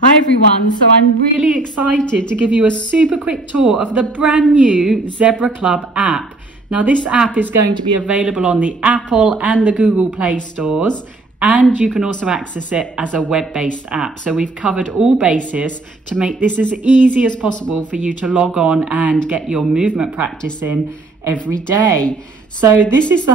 Hi everyone, so I'm really excited to give you a super quick tour of the brand new Zebra Club app. Now this app is going to be available on the Apple and the Google Play stores and you can also access it as a web-based app. So we've covered all bases to make this as easy as possible for you to log on and get your movement practice in every day. So this is the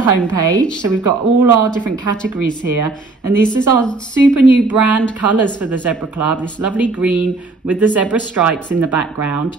homepage. So we've got all our different categories here. And this is our super new brand colors for the Zebra Club. This lovely green with the zebra stripes in the background.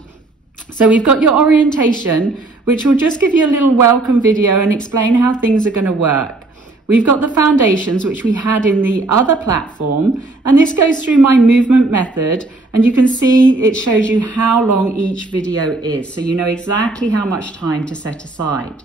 So we've got your orientation, which will just give you a little welcome video and explain how things are going to work. We've got the foundations, which we had in the other platform, and this goes through my movement method, and you can see it shows you how long each video is, so you know exactly how much time to set aside.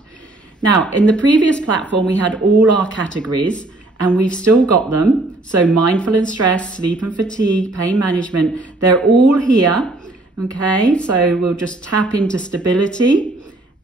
Now, in the previous platform, we had all our categories, and we've still got them. So mindful and stress, sleep and fatigue, pain management, they're all here. Okay, so we'll just tap into stability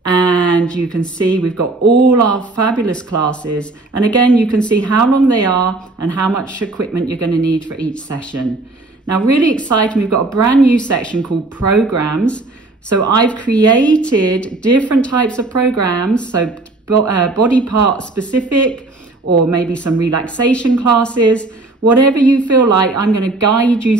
and you can see we've got all our fabulous classes. And again, you can see how long they are and how much equipment you're going to need for each session. Now, really exciting, we've got a brand new section called programs. So I've created different types of programs, so uh, body part specific, or maybe some relaxation classes, whatever you feel like, I'm going to guide you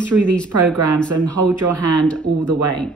through these programs and hold your hand all the way.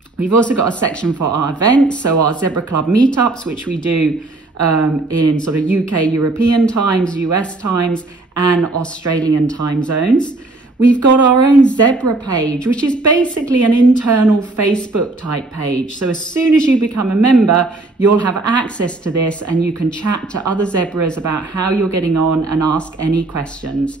We've also got a section for our events, so our Zebra Club meetups, which we do um, in sort of UK European times, US times, and Australian time zones. We've got our own Zebra page, which is basically an internal Facebook type page. So as soon as you become a member, you'll have access to this and you can chat to other Zebras about how you're getting on and ask any questions.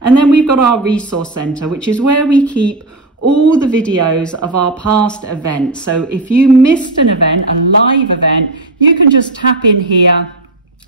And then we've got our resource center, which is where we keep all the videos of our past events. So if you missed an event, a live event, you can just tap in here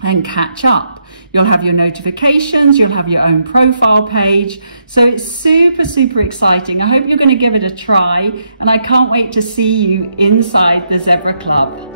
and catch up. You'll have your notifications, you'll have your own profile page. So it's super, super exciting. I hope you're going to give it a try and I can't wait to see you inside the Zebra Club.